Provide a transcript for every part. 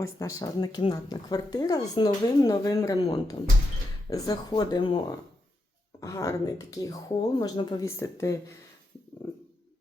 Ось наша однокімнатна квартира з новим новим ремонтом. Заходимо гарний такий хол, можна повісити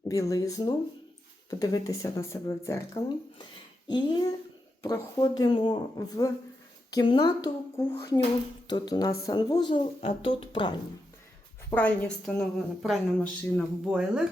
білизну, подивитися на себе в дзеркало. І проходимо в кімнату, кухню. Тут у нас санвузол, а тут пральня. В пральні встановлена пральна машина в бойлер.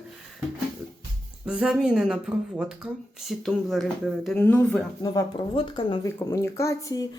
Замінена проводка. Всі тумблери виведені. Нова, нова проводка, нові комунікації.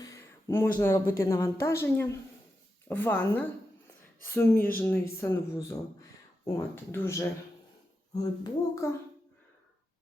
Можна робити навантаження. Ванна, суміжний санвузол. От, дуже глибока.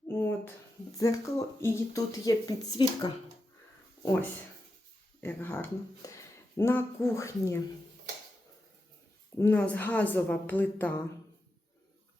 От, дзеркало. І тут є підсвітка. Ось, як гарно. На кухні у нас газова плита.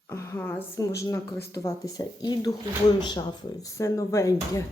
Газ, можна користуватися і духовою шафою, все новеньке.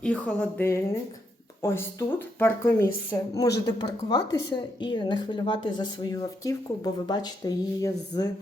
І холодильник. Ось тут паркомісце. Можете паркуватися і не хвилювати за свою автівку, бо ви бачите її з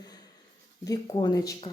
віконечка.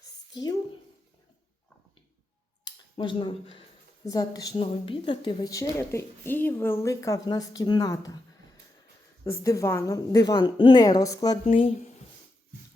Стіл. Можна затишно обідати, вечеряти. І велика в нас кімната з диваном. Диван не розкладний,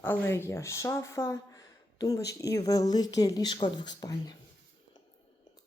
але є шафа, тумбочки і велике ліжко двоспальне.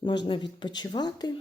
Можна відпочивати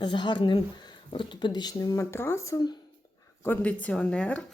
з гарним ортопедичним матрасом, кондиціонер.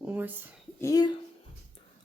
Ось. І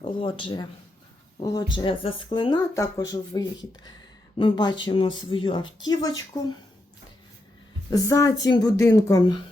лоджія. Лоджія засклена, також у вихід. Ми бачимо свою автівочку. За цим будинком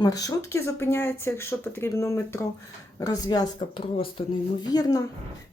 маршрутки зупиняються, якщо потрібно метро. Розв'язка просто неймовірна.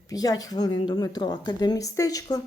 5 хвилин до метро Академістечко.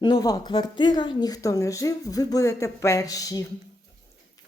Нова квартира, ніхто не жив, ви будете перші.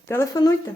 Телефонуйте.